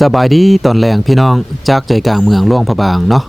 สบายดีตอนแรงพี่น้องจากใจกลางเมืองล่วงพะบางเนาะ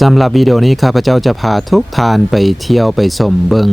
สำหรับวิดีโอนี้ข้าพเจ้าจะพาทุกทานไปเที่ยวไปชมเบิง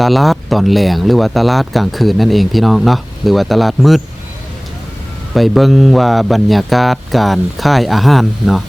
ตลาดตอนแรงหรือว่าตลาดกลางคืนนั่นเองพี่น้องเนาะหรือว่าตลาดมืด ไปเบิงว่าบรรยากาศการค่ายอาหารเนาะ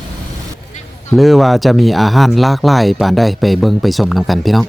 หรือว่าจะมีอาหารหลากหลายปานใดไปเบิงไปชมนำกันพี่น้อง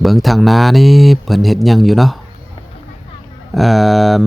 เบิงทางนานี่เพิ่นเฮ็ดหยังอยู่เนาะเอ่อ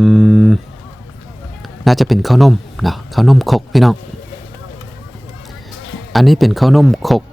น่าจะเป็นข้าวนมนะข้าวนมคกพี่น้อง อันนี้เป็นข้าวนมคก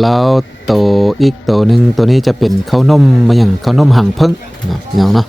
แล้วโตวอีกโตวหนึ่งตัวนี้จะเป็นข้าวนมมาอย่างข้าวนมหังเพิ่งนะพี่น้องเนาะ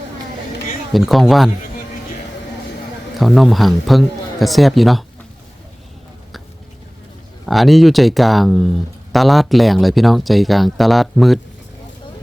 เป็นข้องว่านข้าวนมหังเพิ่งกระแซบอยู่เนาะอันนี้อยู่ใจกลางตลาดแหลงเลยพี่น้องใจกลางตลาดมืด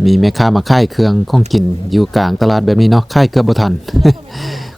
มีแม่ค้ามาค่ายเครื่องข้องกินอยู่กลางตลาดแบบนี้เนาะค่ายเกือบบ่ทัน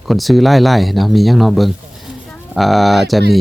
คนซื้อไล่ไล่ๆนะมียังนาะเบิงอ่าจะมี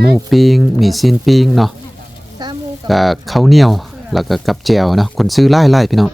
หมูปิ้งมีซีนปิ้งเนาะกับข้าวเหนียวแล้วก็กับแจวเนาะคนซื้อไล่ไล่ๆพี่น้อง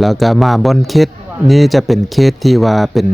แล้วก็มาบนเขตนี่จะเป็นเขตที่ว่าเป็น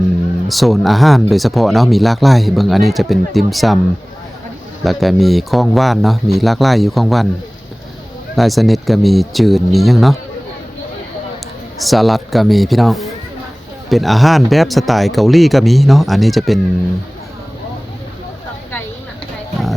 โซนอาหารโดยเฉพาะเนาะมีลากหลายเบิงอันนี้จะเป็นติมซำแล้วก็มีข้องว่านเนาะมีลากหลายอยู่ข้องว่านลายสนิทก็มีจืดมียังเนาะสลัดก็มีพี่น้อง เป็นอาหารแบบสไตล์เกาหลีก็มีเนาะอันนี้จะเป็น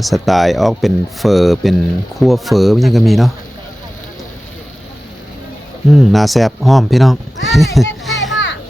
สไตล์ออกเป็นเฟอร์เป็นคั่วเฟอร์มันยังก็มีเนาะอืมน่าแซ่บหอมพี่น้อง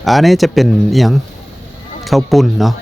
อันนี้จะเป็นอหยังข้าวปุ้นเนาะ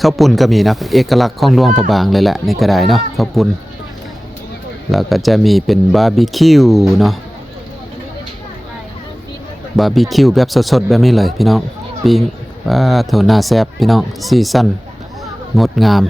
ข้าวปุ้นก็มีนะเอกลักษณ์ของหลวงพระบางเลยแหละในกระไดเนาะข้าวปุ้นแล้วก็จะมีเป็นบาร์บีคิวเนาะ บาร์บีคิวแบบสดๆ แบบนี้เลยพี่น้องปิ้งว่าโถนาแซบพี่น้องซีซั่นงดงาม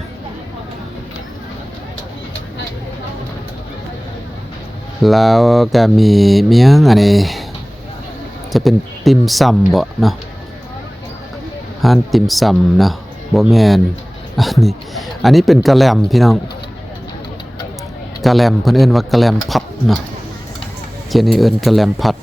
แล้วก็มีเมียงอันนี้จะเป็นติมซำบ่เนาะห้านติมซำเนาะบ่แมนอันนี้อันนี้เป็นกะแลมพี่น้องกะแลมเพิ่นเอิ้นว่ากะแลมผัดเนาะเขียนนี่เอิ้นกะแลมผัด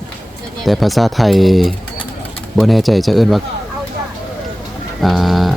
แต่ภาษาไทยบ่แน่ใจจะเอิ้นว่าอ่า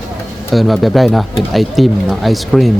เอิ้นว่าแบบได้เนาะเป็นไอติมเนาะไอศครีม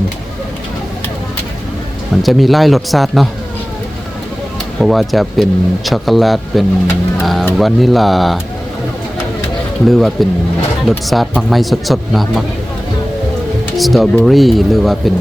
มันจะมีหลายรสชาติเนาะเพราะว่าจะเป็นช็อกโกแลตเป็นอ่าวานิลา หรือว่าเป็นรสชาติมักไม้สดๆเนาะมักสตรอเบอรี่หรือว่าเป็น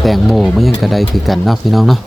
แตงโมมันยังก็ได้คือกันเนาะพี่น้องเนาะ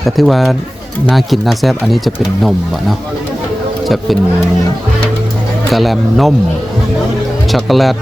แต่ถือว่า น่ากินน่าแซ่บอันนี้จะเป็นนมวะเนาะจะเป็นกะแลมนมช็อกโกแลต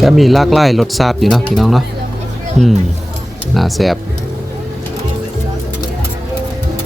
ก็มีลากหลายรสชาติอยู่เนาะพี่น้องเนาะอืมน่าแซ่บ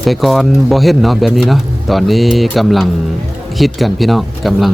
แต่ก่อนบ่เห็นเนาะแบบนี้เนาะตอนนี้กำลังฮิตกันพี่น้องกำลัง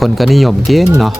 คนก็นิยมกินเนาะ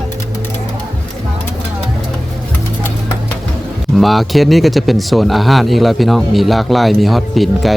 มาเคสนี้ก็จะเป็นโซนอาหารอีกแล้วพี่น้อง มีลากหลายมีฮอตปีนไก่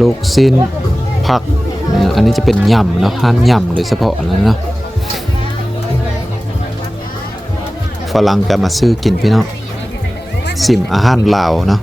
ลูกสิ้นผัก อันนี้จะเป็นยำเนาะห้านยำโดยเฉพาะนะเนาะฝรั่งก็มาซื้อกินพี่น้องสิมอาหารลาวเนาะ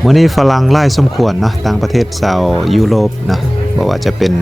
เมื่อนี้ฝรั่งไล่สมควรเนาะต่างประเทศชาวยุโรปเนาะบอกว่าจะเป็น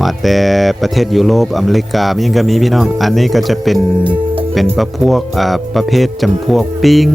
มาแต่ประเทศยุโรปอเมริกามันยังก็มีพี่น้อง อันนี้ก็จะเป็น เป็นประพวกประเภทจำพวกปิ้ง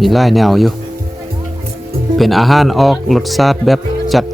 มีหลายแนวอยู่ เป็นอาหารออกรสชาติแบบ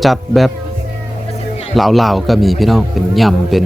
จัดๆแบบเหลาๆก็มีพี่น้องเป็นยำเป็น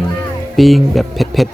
ปิ้งแบบเผ็ด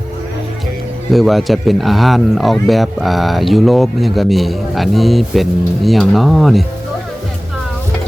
ๆหรือว่าจะเป็นอาหารออกแบบอ่ายุโรปยังก็มี อันนี้เป็นอย่างเนาะนี่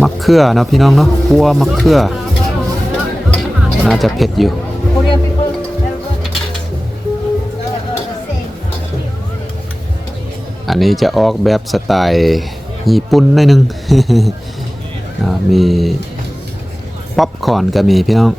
มักเขือเนาะพี่น้องเนาะพัวมักเขือน่าจะเผ็ดอยู่ อันนี้จะออกแบบสไตล์ญี่ปุ่นหน่อยนึงมีป๊อปคอร์นก็มีพี่น้อง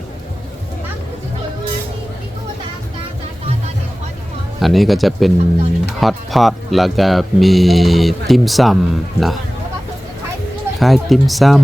อันนี้ก็จะเป็นฮอตพอตแล้วก็มีติมซัมนะคล้ายติมซัม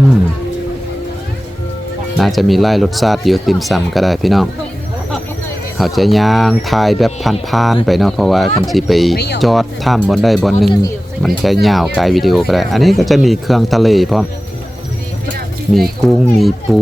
น่าจะมีไล่รสชาติอยู่ติมซัมก็ได้พี่น้อง เขาจะย่างทายแบบผ่านๆไปเนาะเพราะว่าคันสิไปจอดถ้ำบนได้บนหนึ่งมันใช้ยาวไกลวิดีโอก็ได้ อันนี้ก็จะมีเครื่องทะเลพร้อมมีกุ้งมีปู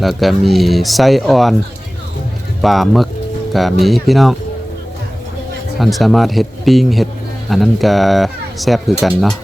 แล้วก็มีไส้อ่อนปลาหมึกก็มีพี่น้องท่านสามารถเฮ็ดปิ้งเฮ็ดอันนั้นก็แซ่บคือกันเนาะ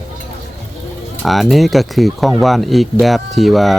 อันนี้ก็คือข้องว่านอีกแบบที่ว่า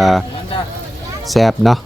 แซ่บเนาะ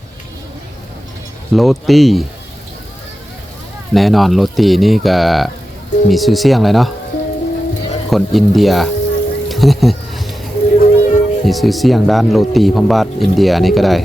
โรตี แน่นอนโรตีนี่ก็มีชื่อเสียงเลยเนาะคนอินเดียมีชื่อเสียงด้านโรตีพมบาทอินเดียนี่ก็ได้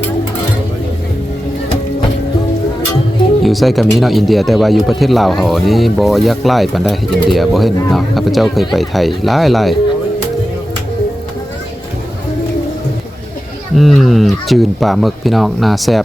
อยู่ไส้ก็มีเนาะอินเดียแต่ว่าอยู่ประเทศลาวเขานี่บ่ยักไล่ปานได้อินเดียบ่เห็นเนาะข้าพเจ้าเคยไปไทยหลายหลายอืมจืนปลาหมึกพี่น้องน่าแซ่บ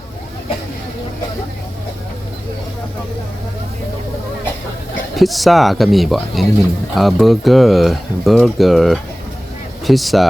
พิซซ่าก็มีบ่อันนี้มันเอ่อเบอร์เกอร์เบอร์เกอร์พิซซ่า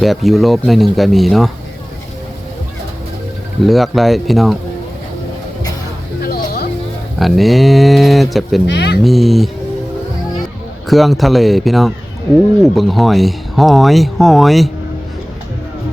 แบบยุโรปหน่อยหนึงก็มีเนาะเลือกได้พี่น้อง อันนี้จะเป็นมีเครื่องทะเลพี่น้อง อู้เบิ่งหอย หอย หอย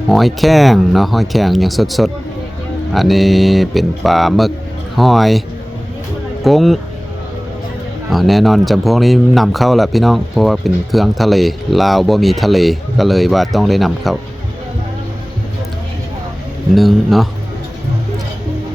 หอยแข้งเนาะหอยแข้งอย่างสดๆ อันนี้เป็นปลาหมึกหอย กุ้งแน่นอนจำพวกนี้นำเข้าแหละพี่น้องเพราะว่าเป็นเครื่องทะเลลาวบ่มีทะเลก็เลยว่าต้องได้นำเข้าหนึ่งเนาะ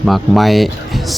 หมากไม้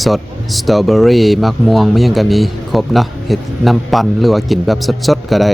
สดสตรอเบอรี่มะม่วงมันยังก็มีครบเนาะเห็ดน้ำปั่นหรือว่ากินแบบสดๆก็ได้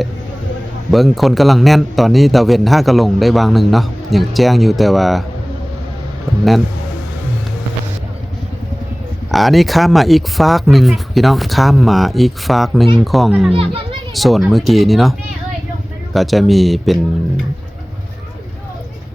เบิ่งคนกำลังแน่นตอนนี้ตะเวนห้ากระลงได้วางหนึ่งเนาะอยังแจ้งอยู่แต่ว่าแน่น อันนี้ข้ามมาอีกฟากหนึ่งพี่น้องข้ามมาอีกฟากหนึ่งของโซนเมื่อกี้นี้เนาะก็จะมีเป็น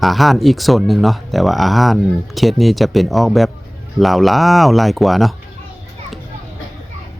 อาหารอีกโซนหนึ่งเนาะแต่ว่าอาหารเคสนี้จะเป็นออกแบบลาวลาวๆหลายกว่าเนาะ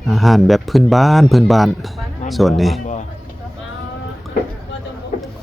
อาหารแบบพื้นบ้านพื้นบ้านส่วนนี้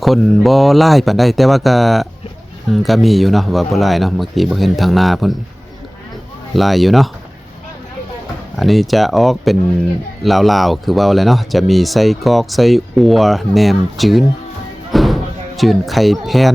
คนบ่ไล่ปานใดแต่ว่าก็มก็มีอยู่เนาะว่าบ่ไล่เนาะเมื่อกี้บ่เห็นทางนาเพิ่นไล่อยู่เนาะ อันนี้จะออกเป็นลาวๆ คือว้าเลยเนาะ จะมีไส้กรอกไส้อัวแหนมจืนจืนไข่แผ่น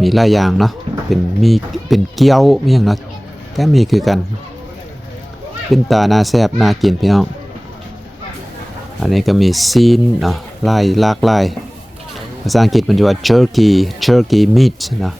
มีหลายอย่างเนาะ เป็นมีเป็นเกี๊ยวมีหยังเนาะก็มีคือกัน เป็นตาหน้าแซ่บน่ากินพี่น้อง อันนี้ก็มีซีนเนาะไล่ลากไล่ภาษาอังกฤษมันจะว่า jerky jerky meat นะ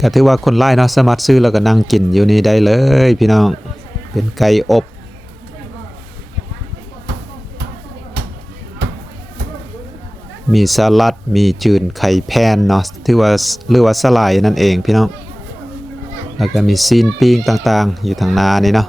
ก็ถือว่าคนไล่เนาะสามารถซื้อแล้วก็นั่งกินอยู่นี่ได้เลย พี่น้องเป็นไก่อบมีสลัด มีจืนไข่แพนเนาะที่ว่าหรือว่าสลายนั่นเองพี่น้อง แล้วก็มีซีนปิ้งต่างๆ อยู่ทางนานี่เนาะ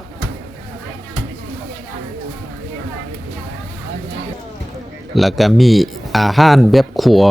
แล้วก็มีอาหารแบบขัว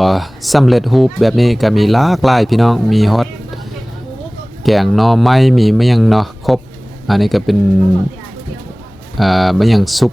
สำเร็จรูปแบบนี้ก็มีหลากหลายพี่น้อง มีฮอต งนอไม้มีมะยังเนาะครบอันนี้ก็เป็นอ่ามะยังซุป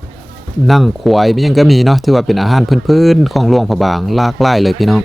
นั่งขวายมะยังก็มีเนาะที่ว่าเป็นอาหารพื้นๆของหลวงพระบางลากหลายเลยพี่น้อง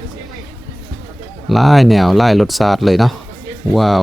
หลายแนวหลายรสชาติเลยเนาะว้าว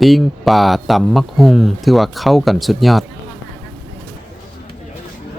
ปิ้งป่าตำมักฮุงถือว่าเข้ากันสุดยอด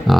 อะ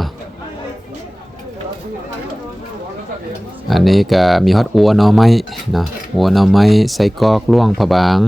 อันนี้ก็มีฮอตอัวหน่อไม้นะอัวหน่อไม้ใส่กอกล่วงผบาง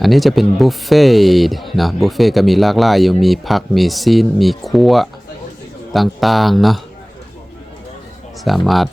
อันนี้จะเป็นบุฟเฟ่ต์นะบุฟเฟ่ต์ก็มีหลากหลายอยู่มีผักมีซีนมีคั่วต่างๆเนะสามารถ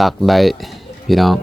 ตักได้พี่น้อง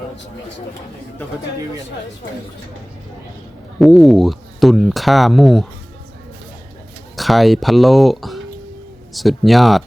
อู้ ตุนข้ามู ไข่พะโล สุดยอด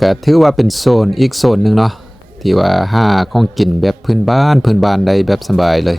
ก็ถือว่าเป็นโซนอีกโซนหนึ่งเนาะที่ว่าห้าของกินแบบพื้นบ้านพื้นบ้านได้แบบสบายเลย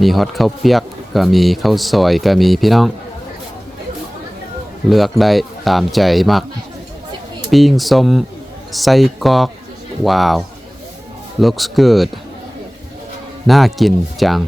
มีฮอตข้าวเปียกก็มีข้าวซอยก็มีพี่น้อง เลือกได้ตามใจมัก ปิ้งส้มไส้กอกว้าว looks good น่ากินจัง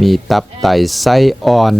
มีตับไตไส้อ่อน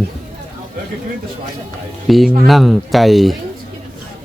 ปิ้งนั่งไก่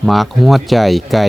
มากหัวใจไก่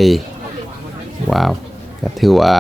ว้าวก็ถือว่า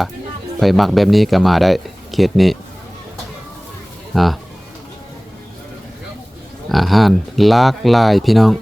ไปมักแบบนี้ก็มาได้เขตนี้อะอาหารลากลายพี่น้อง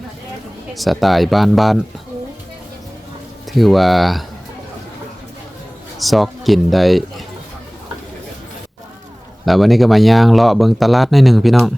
สไตล์บ้านๆถือว่าซอกกินได้แล้ววันนี้ก็มาย่างเลาะเบิงตลาดหนิดหนึ่งพี่น้อง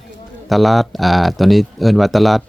ตลาดอ่าตัวนี้เอิ้นว่าตลาด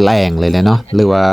แหล่งเลยแหละเนาะหรือว่า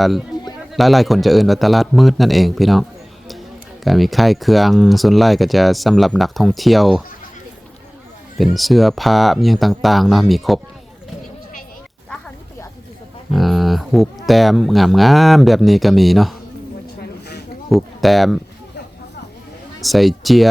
หลายๆคนจะเอิ้นว่าตลาดมืดนั่นเองพี่น้องก็มีค่ายเครื่องส่วนไล่ก็จะสำหรับนักท่องเที่ยว เป็นเสื้อผ้ามีอย่างต่างๆเนาะมีครบอ่าหูปแต้มงามๆแบบนี้ก็มีเนาะหูปแต้มใส่เจีย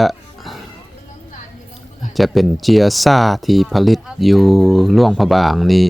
จะเป็นเจียซาที่ผลิตอยู่ล่วงพระบางนี้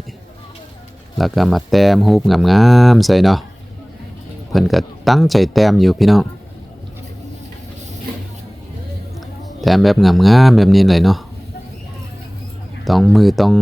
แล้วก็มาแต้มรูปงามๆใส่เนาะ พิ่นก็ตั้งใจแต้มอยู่พี่น้องแต้มแบบงามๆแบบนี้เลยเนาะต้องมือต้อง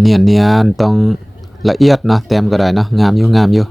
เนียนเนียนต้องละเอียดเนาะแต้มก็ได้เนาะงามอยู่งามอยู่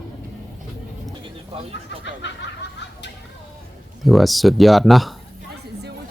ถือว่าสุดยอดเนาะ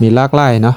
มีหลากหลายเนาะ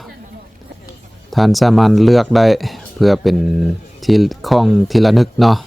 ท่านสามารถเลือกได้เพื่อเป็นที่ข้องที่ระนึกเนาะ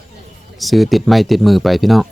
ซื้อติดไม้ติดมือไปพี่น้อง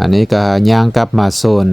อันนี้ก็ย่างกลับมาโซน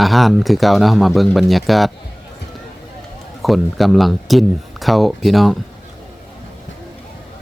อาหารคือเก่านะมาเบิ่งบรรยากาศ คนกำลังกินเข้าพี่น้อง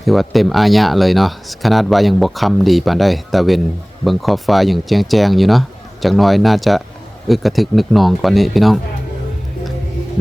ที่ว่าเต็มอายะเลยเนาะขนาดว่ายังบอกคำดีปานได้ตะเวนเบิ่งขอบฟ้าอย่างแจ้งๆอยู่เนาะจากน้อยน่าจะอึกกระทึกนึกนองกว่านี้พี่น้อง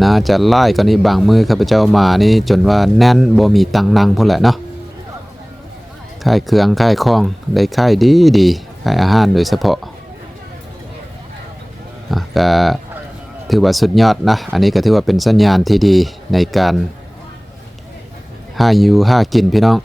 น่าจะไล่กว่านี้บางมือข้าพเจ้ามานี่จนว่าแน่นบ่มีตังนังพุ่นแหละเนาะค่ายเครื่องค่ายคองได้ค่ายดีดีายอาหารโดยเฉพาะก็ถือว่าสุดยอดนะ อันนี้ก็ถือว่าเป็นสัญญาณที่ดีในการห้าอยู่ห้ากินพี่น้อง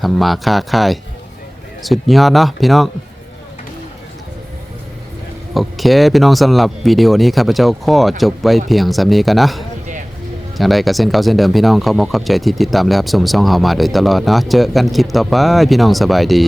ทำมาค้าขายสุดยอดเนาะพี่น้อง โอเคพี่น้องสำหรับวิดีโอนี้ข้าพเจ้าข้อจบไว้เพียงสำนี้กันนะอย่างไรก็เส้นเก่าเส้นเดิมพี่น้องเขามาขอบใจที่ติดตามและรับชมช่องเฮามาโดยตลอดเนาะเจอกันคลิปต่อไปพี่น้องสบายดี